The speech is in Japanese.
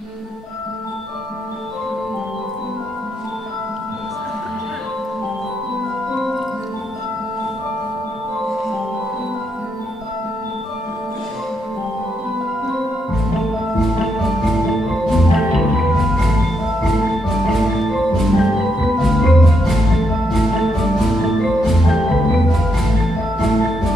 うん